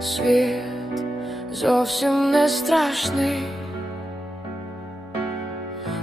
Світ зовсім не страшний,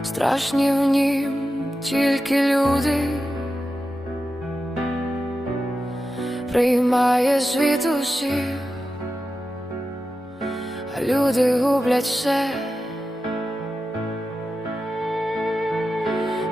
страшні в нім тільки люди, приймає світ усіх, а люди гублять все.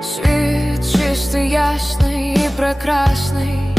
Світ чистий, ясний і прекрасний,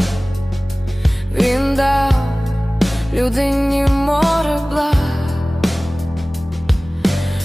людині море благ.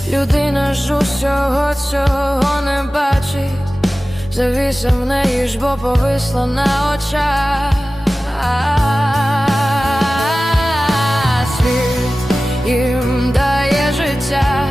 Людина ж усього цього не бачить, завіса в неї ж бо повисла на очах. Світ їм дає життя,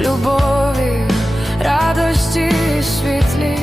любові, радості, світлі.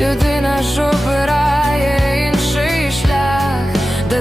Людина ж обирає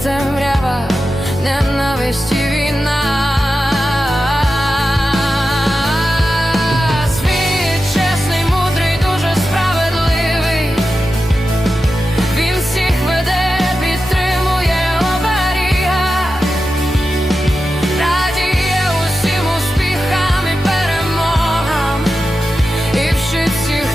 potem wraca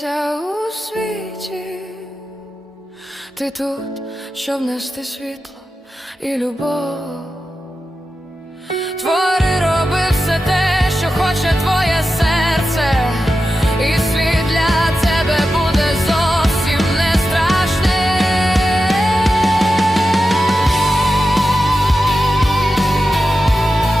проявитися у світі. Ти тут, щоб нести світло і любов. Твори